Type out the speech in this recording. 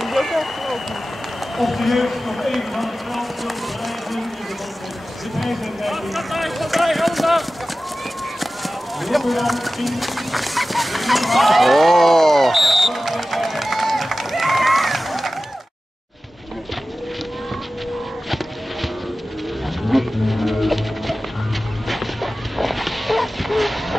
Ook. Op de jeugd nog even van het veld wil drijven. Ze krijgen een gaat daar Rosa! Oh!